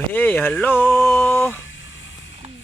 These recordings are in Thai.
เฮ้ฮัลโหล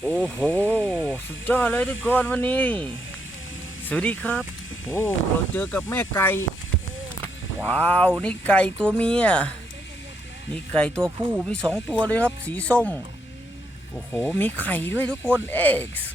โอ้โห สุดยอดเลยทุกคนวันนี้ สวัสดีครับ โอ้ เราเจอกับแม่ไก่ ว้าว นี่ไก่ตัวเมีย นี่ไก่ตัวผู้มีสองตัวเลยครับ สีส้ม โอ้โห มีไข่ด้วยทุกคน เอ็กซ์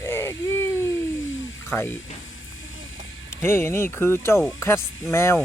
เอ็กซ์ไข่ เฮ้ นี่คือเจ้าแคทแมว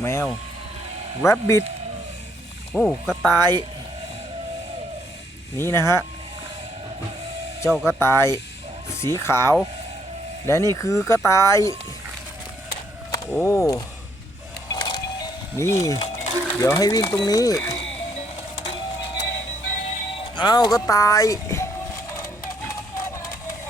แมวแรบบิท โอ้กระต่าย นี่นะฮะ เจ้ากระต่ายสีขาว และนี่คือกระต่าย โอ้ นี่ เดี๋ยวให้วิ่งตรงนี้ เอากระต่าย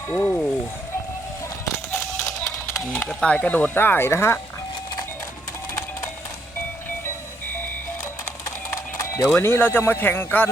โอ้ นี่กระต่ายกระโดดได้นะฮะ เดี๋ยววันนี้เราจะมาแข่งกัน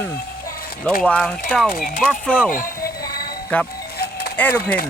ระหว่างเจ้าบัฟเฟิลกับเอโรเพน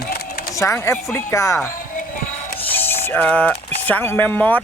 ช้างแอฟริกาช้างแมมมอส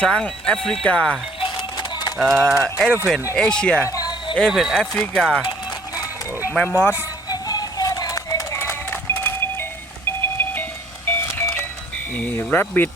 ช้างแอฟริกาเอ่อเอโรเพนเอเชียเอโรเพนแอฟริกาแมมมอสนี่แรบบิท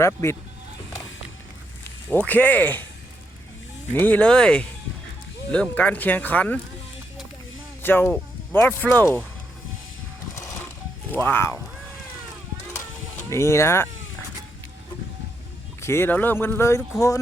Rabbit โอเค นี่เลย เริ่มการแข่งขัน เจ้าบอสฟลูว้าว นี่นะฮะโอเคเราเริ่มกันเลยทุกคน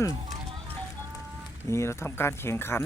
นี่เราทำการแข่งขัน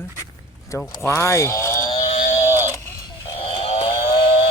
เจ้าควาย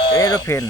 เอโรเพน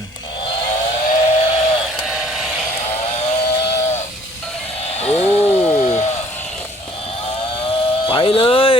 โอ้ไปเลย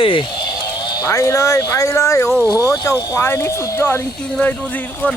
ไปเลยไปเลย โอ้โห เจ้าควายนี่สุดยอดจริงๆเลยดูสิทุกคน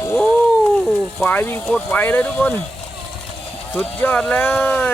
โอ้ควายวิ่งโคตรไวเลยทุกคน สุดยอดเล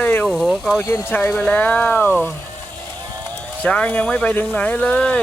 ย โอ้โหเกาเช่นชัยไปแล้ว ช้างยังไม่ไปถึงไหนเลย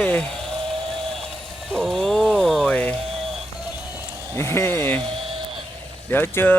โอ้ยนี่เดี๋ยวเจอ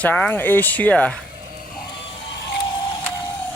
ช้างเอเชีย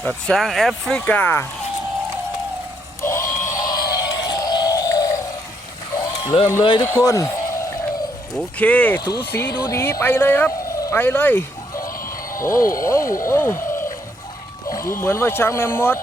กับช้างแอฟริกา เริ่มเลยทุกคน โอเคถูสีดูดีไปเลยครับ ไปเลย โอ้โอ้โอ้ดูเหมือนว่าช้างแมมมอส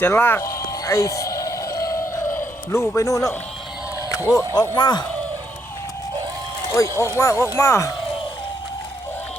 จะลากไอ้ลูไปนู่นแล้ว โอ้ ออกมา โอ้ย ออกมา ออกมา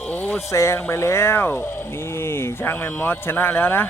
โอ้แซงไปแล้ว นี่ช่างแมมมอสชนะแล้วนะ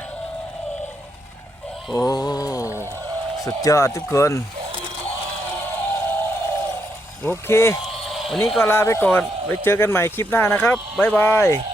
โอ้สุดยอดทุกคน โอเค วันนี้ก็ลาไปก่อน ไว้เจอกันใหม่คลิปหน้านะครับ บ๊ายบาย